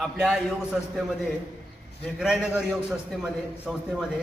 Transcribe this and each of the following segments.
आपल्या योग संस्थेमध्ये भेकरायनगर योग संस्थेमध्ये संस्थेमध्ये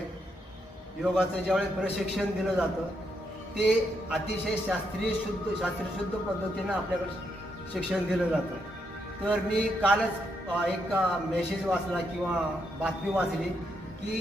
योगाचं ज्यावेळेस प्रशिक्षण दिलं जातं ते अतिशय शास्त्रीय शुद्ध शास्त्रशुद्ध पद्धतीनं आपल्याकडे शिक्षण दिलं जातं. तर मी कालच एक मेसेज वाचला किंवा बातमी वाचली की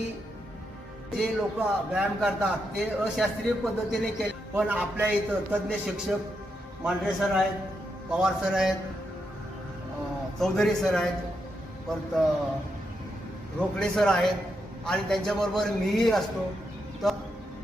जे लोक व्यायाम करतात ते अशास्त्रीय पद्धतीने केले. पण आपल्या इथं तज्ज्ञ शिक्षक मांढरे सर आहेत पवार सर आहेत चौधरी सर आहेत परत रोकडे सर आहेत आणि त्यांच्याबरोबर मीही असतो. तर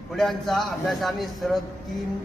पुढ्यांचा अभ्यास आम्ही सरळ तीन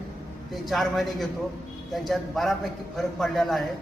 ते चार महिने घेतो. त्यांच्यात बऱ्यापैकी फरक पडलेला आहे.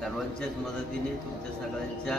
सर्वांच्याच मदतीने तुमच्या सगळ्यांच्या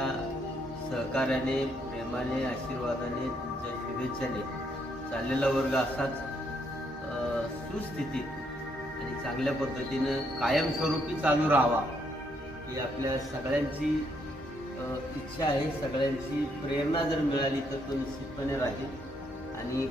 सहकार्याने प्रेमाने आशीर्वादाने तुमच्या शुभेच्छाने चाललेला वर्ग असाच सुस्थितीत आणि चांगल्या पद्धतीनं कायमस्वरूपी चालू राहावा ही आपल्या सगळ्यांची इच्छा आहे सगळ्यांची. प्रेरणा जर मिळाली तर तो निश्चितपणे राहील. आणि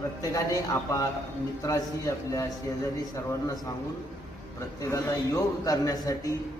प्रत्येकाने आपा मित्राशी आपल्या शेजारी सर्वांना सांगून प्रत्येकाला योग करण्यासाठी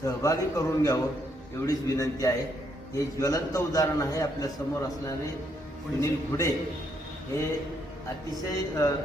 सहभागी करून घ्यावं एवढीच विनंती आहे. हे ज्वलंत उदाहरण आहे आपल्यासमोर असणारे सुनील घुडे. हे अतिशय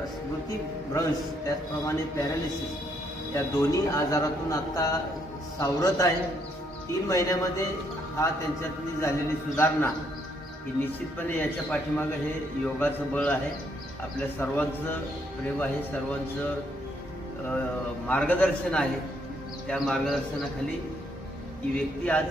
स्मृती भ्रंश त्याचप्रमाणे पॅरालिसिस. या दोन्ही आजारातून आत्ता सावरत आहे. तीन महिन्यामध्ये हा त्यांच्यातली झालेली सुधारणा ही निश्चितपणे याच्या पाठीमागं हे योगाचं बळ आहे. आपल्या सर्वांचं प्रेम आहे सर्वांचं मार्गदर्शन आहे. त्या मार्गदर्शनाखाली ही व्यक्ती आज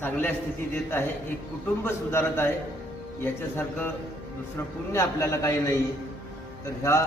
चांगल्या स्थितीत येत आहे. एक कुटुंब सुधारत आहे. याच्यासारखं दुसरं पुण्य आपल्याला काही नाही आहे तर ह्या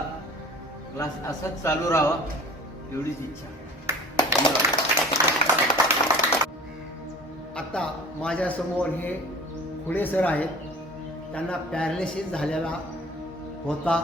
क्लास असाच चालू राहावा एवढीच इच्छा. आता माझ्यासमोर हे खुडे सर आहेत. त्यांना पॅरालिसिस झालेला होता.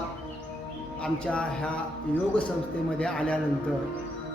आमच्या ह्या योग संस्थेमध्ये आल्यानंतर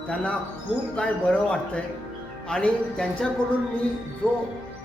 त्यांना खूप काय बरं वाटतं आहे आणि त्यांच्याकडून मी जो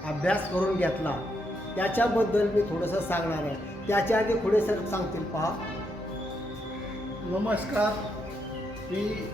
अभ्यास करून घेतला त्याच्याबद्दल मी थोडंसं सांगणार आहे. त्याच्या आधी खुडे सर सांगतील पहा. नमस्कार. मी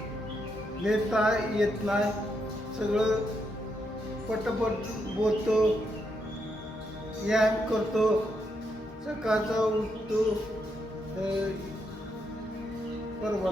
नेता येत नाही. सगळं पटपट बोलतो व्यायाम करतो सकाळचा उठतो बरोबर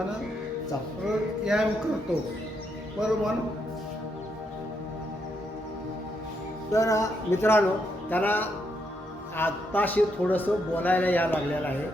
आणि रोज व्यायाम करतो. बरोबर तर मित्रांनो त्यांना आत्ताशी थोडंसं बोलायला या लागलेलं आहे.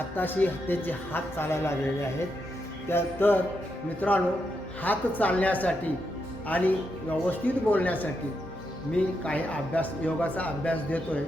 आत्ताशी त्यांचे हात चालायला लागलेले आहेत. त्या तर मित्रांनो हात चालण्यासाठी आणि व्यवस्थित बोलण्यासाठी मी काही अभ्यास योगाचा अभ्यास देतो आहे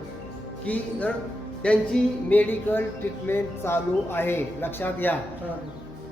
की जर त्यांची मेडिकल ट्रीटमेंट चालू आहे लक्षात घ्या.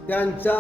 त्यांचा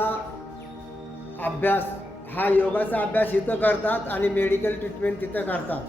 अभ्यास हा योगाचा अभ्यास इथं करतात आणि मेडिकल ट्रीटमेंट तिथं करतात.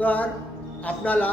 तर आपणाला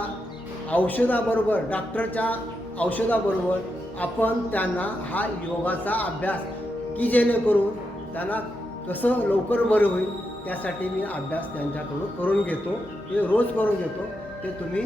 औषधाबरोबर डॉक्टरच्या औषधाबरोबर आपण त्यांना हा योगाचा अभ्यास की जेणेकरून त्यांना कसं लवकर बरं होईल? त्यासाठी मी अभ्यास त्यांच्याकडून करून घेतो. ते रोज करून घेतो. ते तुम्ही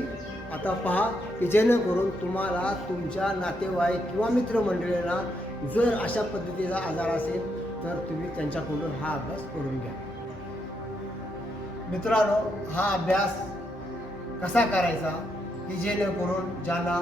आता पहा की जेणेकरून तुम्हाला तुमच्या नातेवाईक किंवा मित्रमंडळींना जर अशा पद्धतीचा आजार असेल तर तुम्ही त्यांच्याकडून हा अभ्यास करून घ्या. मित्रांनो हा अभ्यास कसा करायचा? की जेणेकरून ज्यांना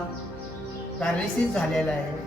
पॅरालिसिस झालेला आहे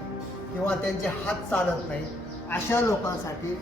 किंवा त्यांचे हात चालत नाही अशा लोकांसाठी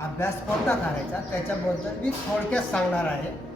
अभ्यास कोणता करायचा? त्याच्याबद्दल मी थोडक्यात सांगणार आहे.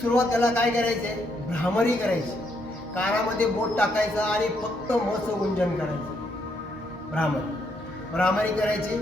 सुरुवातीला काय करायचे? भ्रामरी करायची. कानामध्ये बोट टाकायचं आणि फक्त मस गुंजन करायचं. भ्रामरी. भ्रामरी करायची.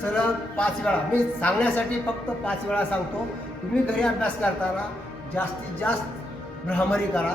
सलग पाच वेळा. मी सांगण्यासाठी फक्त पाच वेळा सांगतो. तुम्ही घरी अभ्यास करताना जास्तीत जास्त भ्रामरी करा.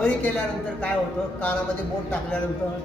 तर केल्यानंतर काय होतं? कानामध्ये बोट टाकल्यानंतर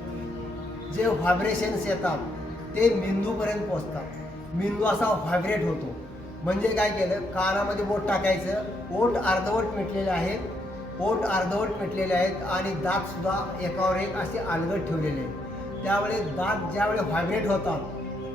जे व्हायब्रेशन्स येतात ते मेंदूपर्यंत पोचतात मेंदू असा व्हायब्रेट होतो. म्हणजे काय केलं? कानामध्ये बोट टाकायचं. ओट अर्धवट मिटलेले आहेत. पोट अर्धवट मिटलेले आहेत आणि दात सुद्धा एकावर एक असे अलगट ठेवलेले आहेत. त्यावेळी दात ज्यावेळी व्हायब्रेट होतात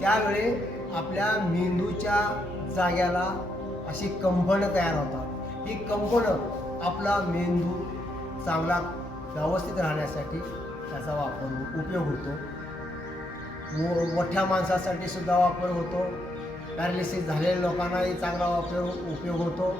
त्यावेळी आपल्या मेंदूच्या जाग्याला अशी कंपनं तयार होतात. ही कंपनं आपला मेंदू चांगला व्यवस्थित राहण्यासाठी त्याचा वापर उपयोग होतो. मो मोठ्या माणसासाठी सुद्धा वापर होतो. पॅरालिसिस झालेल्या लोकांनाही चांगला वापर उपयोग होतो.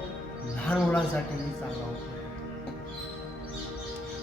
लहान मुलांसाठीही चांगला उपयोग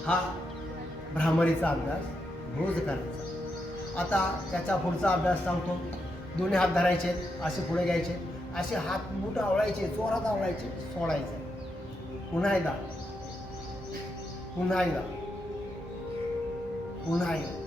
हा भ्रामरीचा अभ्यास रोज करायचा. आता त्याचा पुढचा अभ्यास सांगतो. दोन्ही हात धरायचे असे पुढे घ्यायचे. असे हात मुठं आवळायचे जोरात आवळायचे सोडायचे. पुन्हा एकदा पुन्हा एकदा. पुन्हा एकदा.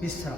विसरा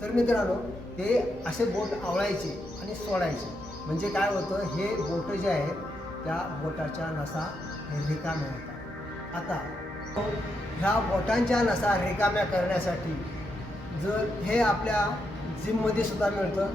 तर मित्रांनो हे असे बोट आवळायचे आणि सोडायचे. म्हणजे काय होतं हे बोट जे आहेत त्या बोटाच्या नसा रिकाम्या होतात आता ह्या बोटांच्या नसा रिकाम्या करण्यासाठी जर हे आपल्या जिममध्ये सुद्धा मिळतं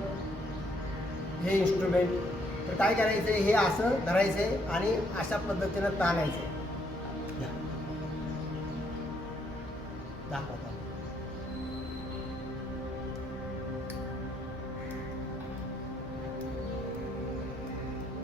हे इन्स्ट्रुमेंट तर काय करायचं हे असं धरायचं आणि अशा पद्धतीनं ताणायचं. या. दाखवता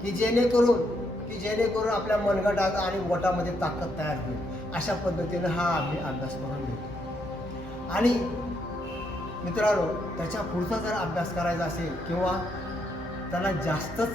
की जेणेकरून की जेणेकरून आपल्या मनगटात आणि गोटामध्ये ताकद तयार होईल. अशा पद्धतीनं हा आम्ही अभ्यास करून घेतो. आणि मित्रांनो त्याच्या पुढचा जर अभ्यास करायचा असेल किंवा त्याला जास्तच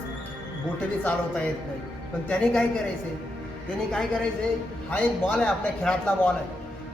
बोटही चालवता येत नाही पण त्याने काय करायचे त्याने काय करायचे हा एक बॉल आहे आपल्या खेळातला बॉल आहे.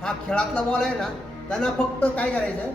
हा खेळातला बॉल आहे ना त्यांना फक्त काय करायचं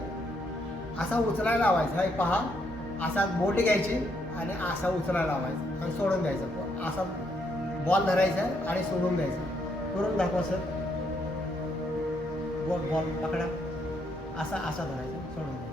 असा उचलायला लावायचा. हे पहा असा बोट घ्यायची आणि असा उचलायला लावायचा. आणि सोडून द्यायचं असा बॉल धरायचा आणि सोडून द्यायचा. करून दाखवा सर बॉल बॉल पकडा. असा असा धरायचा. सोडून द्यायचा.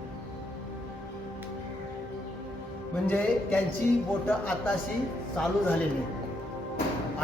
म्हणजे त्यांची बोटं आताशी चालू झालेली आहे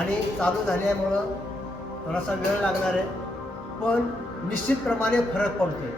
आणि चालू झाल्यामुळं थोडासा वेळ लागणार आहे पण निश्चितप्रमाणे फरक पडतोय.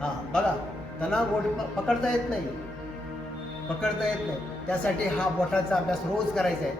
हा बघा त्यांना बोट पकडता येत नाही. पकडता येत नाही. त्यासाठी हा बोटाचा अभ्यास रोज करायचा आहे.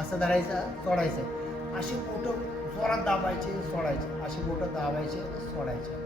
असं धरायचं सोडायचं आहे. अशी बोटं जोरात दाबायचे सोडायचे. अशी बोटं दाबायचे सोडायचे.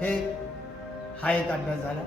हे हा एक अभ्यास झाला.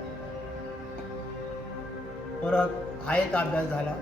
परत हा एक अभ्यास झाला.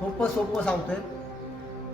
सोपं सोपं सांगतोय.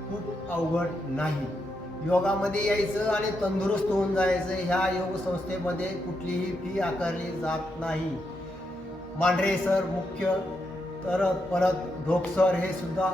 खूप अवघड नाही. योगामध्ये यायचं आणि तंदुरुस्त होऊन जायचं ह्या योग संस्थेमध्ये कुठलीही फी आकारली जात नाही. मांढरे सर मुख्य तर परत ढोक सर हे सुद्धा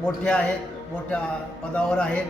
मोठे आहेत मोठ्या पदावर आहेत.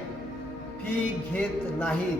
फी घेत नाहीत.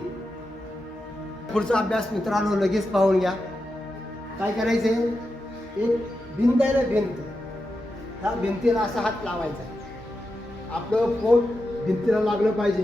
पुढचा अभ्यास मित्रांनो लगेच पाहून घ्या. काय करायचं एक भिंत आहे ना भिंत. ह्या भिंतीला असा हात लावायचा. आपलं पोट भिंतीला लागलं पाहिजे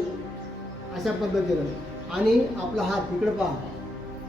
अशा पद्धतीनं. आणि आपला हात इकडं पहा.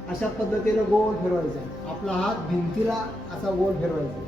अशा पद्धतीनं गोल फिरवायचा. आपला हात भिंतीला असा गोल फिरवायचा.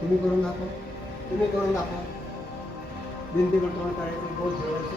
तुम्ही करून दाखवा. तुम्ही करून दाखवा. भिंतीकडे तोंड करायचं गोल फिरवायचं.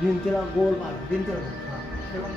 भिंतीला गोल मार. भिंतीला हा,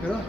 फिरवा.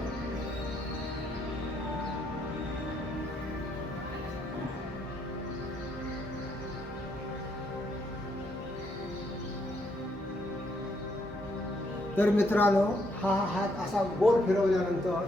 तर मित्रांनो हा हात असा गोल फिरवल्यानंतर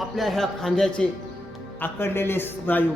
आपल्या ह्या खांद्याचे आकडलेले स्नायू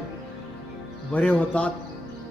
बरे होतात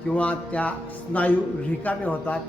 किंवा त्या स्नायू रिकामे होतात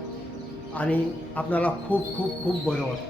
आणि आपल्याला खूप खूप खूप बरं होतं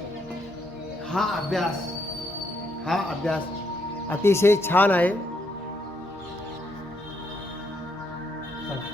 हा अभ्यास हा अभ्यास अतिशय छान आहे.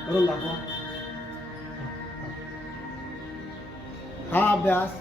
करून दाखवा. हा अभ्यास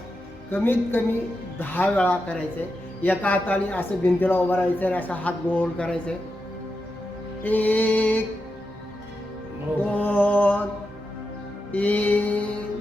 कमीत कमी दहा वेळा करायचे. एका हाताने असं भिंतीला उभं राहायचं आणि असा हात गोल करायचे. एक दोन तीन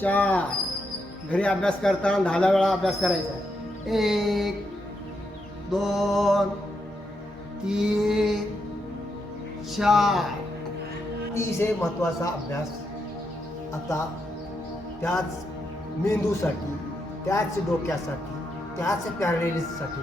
चार. घरी अभ्यास करताना दहा वेळा अभ्यास करायचा. एक दोन तीन चार. अतिशय महत्त्वाचा अभ्यास. आता त्याच मेंदूसाठी त्याच डोक्यासाठी त्याच पॅरालिसिससाठी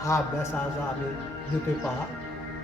हा अभ्यास आज आम्ही देतोय पहा.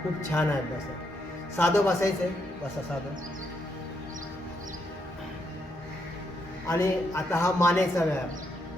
खूप छान आहे अभ्यास. आहे साधं बसायचं आहे बसा साधं. आणि आता हा मानेचा व्यायाम.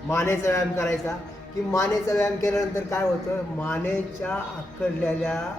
मानेचा व्यायाम करायचा. की मानेचा व्यायाम केल्यानंतर काय होतं? मानेच्या आकडलेल्या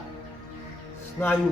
स्नायू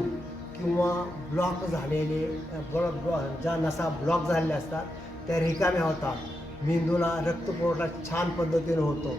किंवा ब्लॉक झालेले ब्लॉक ब्लॉक ज्या नसा ब्लॉक झालेल्या असतात त्या रिकाम्या होतात. मेंदूला रक्तपुरवठा छान पद्धतीने होतो.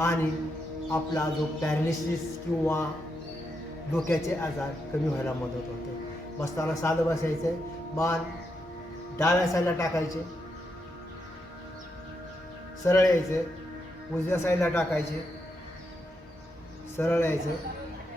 आणि आपला जो पॅरालिसिस किंवा डोक्याचे आजार कमी व्हायला मदत होते. बसताना साधं बसायचं. मान डाव्या साईडला टाकायचे. सरळ यायचे. उजव्या साईडला टाकायचे. सरळ यायचं.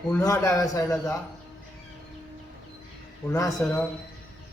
पुन्हा डाव्या साईडला जा. पुन्हा सरळ.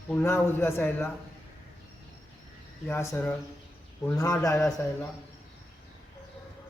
पुन्हा उजव्या साईडला या सरळ. पुन्हा डाव्या साईडला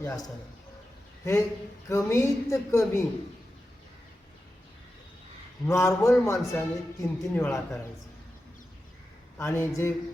या सरळ. हे कमीत कमी नॉर्मल माणसाने तीन तीन वेळा करायचं. आणि जे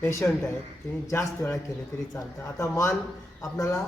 पेशंट आहेत त्यांनी जास्त वेळा केले तरी चालतं. आता मान आपल्याला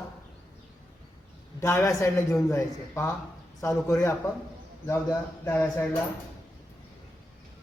डाव्या साईडला घेऊन जायचे पहा चालू करूया आपण. जाऊ द्या डाव्या साईडला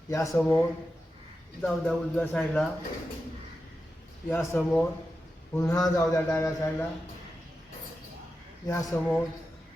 यासमोर जाऊ द्या उजव्या साईडला यासमोर पुन्हा जाऊ द्या डाव्या साईडला यासमोर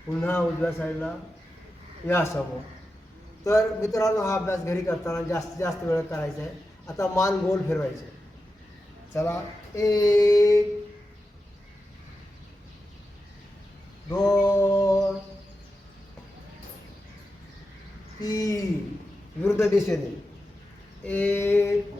पुन्हा उजव्या साईडला यासमोर तर मित्रांनो हा अभ्यास घरी करताना जास्तीत जास्त वेळ करायचा आहे. आता मान गोल फिरवायचे. चला. एक दोन तीन. विरुद्ध दिशेने. एक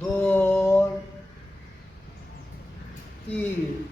दोन तीन.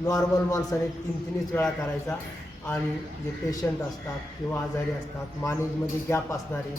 नॉर्मल माणसाने तीन तीनच वेळा करायचा. आणि जे पेशंट असतात किंवा आजारी असतात मानेजमध्ये गॅप असणारे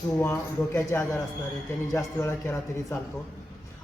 किंवा डोक्याचे आजार असणारे त्यांनी जास्त वेळा केला तरी चालतो.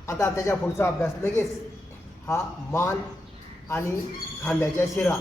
आता त्याच्या पुढचा अभ्यास लगेच हा मान आणि खांद्याच्या शिरा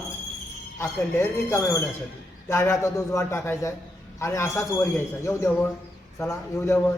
आकडले रिकामे होण्यासाठी. डाव्या हातात उजवा टाकायचा आहे आणि असाच वर घ्यायचा. येऊ द्यावर चला येऊ द्यावर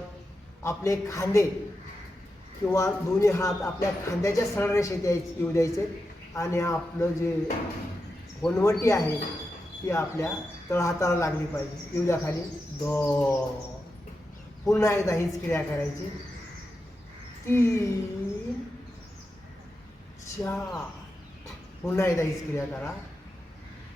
आपले खांदे किंवा दोन्ही हात आपल्या खांद्याच्या सरळ रेषेत यायचे येऊ द्यायचे. आणि आपलं जे वनवटी आहे ती आपल्या तळहाताला लागली पाहिजे. येऊ द्या खाली. दो पुन्हा एकदा हीच क्रिया करायची. तीन चार. पुन्हा एकदा हीच क्रिया करा.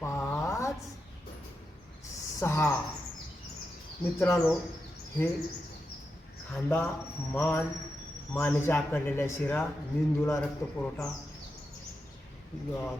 पाच सहा. मित्रांनो हे खांदा मान मानेच्या आकडलेल्या शिरा मेंदूला रक्तपुरवठा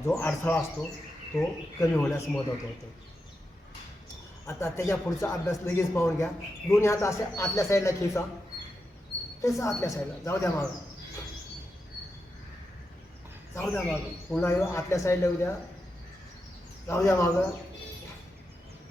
जो अडथळा असतो तो कमी होण्यास मदत होते. आता त्याच्या पुढचा अभ्यास लगेच पाहून घ्या. दोन्ही हात असे आतल्या साईडला खेचा. त्याचा आतल्या साईडला जाऊ द्या मागं. जाऊ द्या मागं. पुन्हा येऊ आतल्या साईडला येऊ द्या. जाऊ द्या मागं.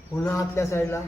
पुन्हा आतल्या साईडला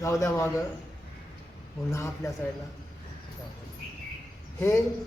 जाऊ द्या मागं. पुन्हा आतल्या साईडला हे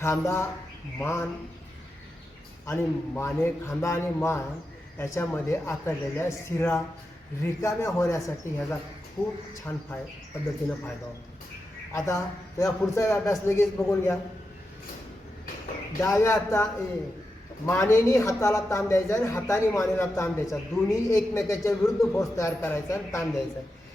खांदा मान आणि माने खांदा आणि मान याच्यामध्ये आकडलेल्या शिरा रिकाम्या होण्यासाठी ह्याचा खूप छान फाय पद्धतीनं फायदा होतो. आता त्याचा पुढचा अभ्यास लगेच बघून घ्या. डाव्या हाता ए, मानेनी हाताला ताण द्यायचा आणि हाताने मानेला ताण द्यायचा. दोन्ही एकमेकाच्या विरुद्ध फोर्स तयार करायचा आणि ताण द्यायचा.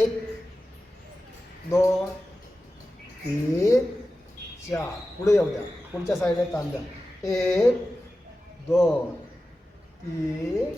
एक दोन तीन चार. पुढे येऊ द्या. पुढच्या साईडला ताण द्या. एक दोन तीन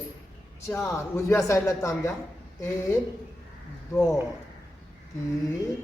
चार. उजव्या साईडला ताण द्या. एक दोन तीन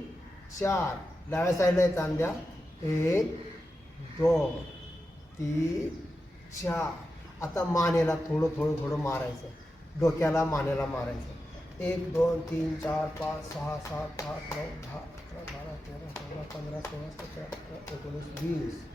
चार. डाव्या साईडला ताण द्या. एक दोन तीन चार. आता मानेला थोडं थोडं थोडं मारायचं डोक्याला मानेला मारायचं एक दोन तीन चार पाच सहा सात आठ नऊ दहा अकरा बारा तेरा चौदा पंधरा सोळा सतरा अठरा एकोणीस वीस.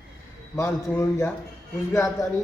मान चोळून घ्या. उजव्या हाताने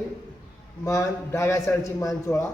मान डाव्या साईडची मान चोळा.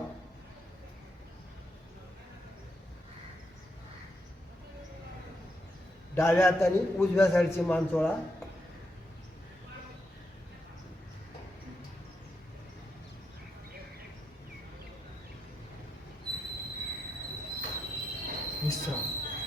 डाव्या हाताने उजव्या साईडची मान चोळा.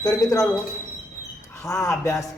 तर मित्रांनो हा अभ्यास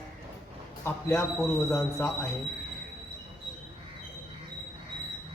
आपल्या पूर्वजांचा आहे.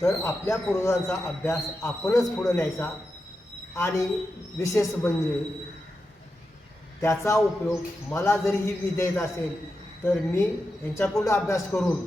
तर आपल्या पूर्वजांचा अभ्यास आपणच पुढं न्यायचा आणि विशेष म्हणजे त्याचा उपयोग मला जरी ही विद्या असेल तर मी ह्यांच्याकडून अभ्यास करून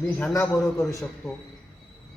मी ह्यांना बरोबर करू शकतो.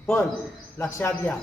पण लक्षात घ्या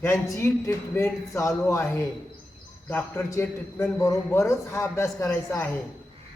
ह्यांची ट्रीटमेंट चालू आहे. डॉक्टरचे ट्रीटमेंट बरोबरच हा अभ्यास करायचा आहे.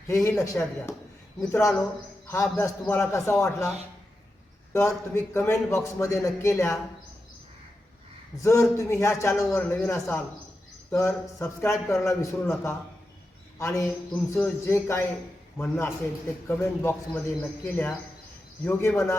हेही लक्षात घ्या. मित्रांनो हा अभ्यास तुम्हाला कसा वाटला? तर तुम्ही कमेंट बॉक्समध्ये नक्की लिहा जर तुम्ही ह्या चॅनलवर नवीन असाल तर सबस्क्राईब करायला विसरू नका. आणि तुमचं जे काय म्हणणं असेल ते कमेंट बॉक्समध्ये नक्की लिहा योगी बना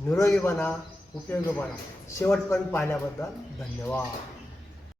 निरोगी बना उपयोगी बना. शेवटपर्यंत पाहिल्याबद्दल धन्यवाद.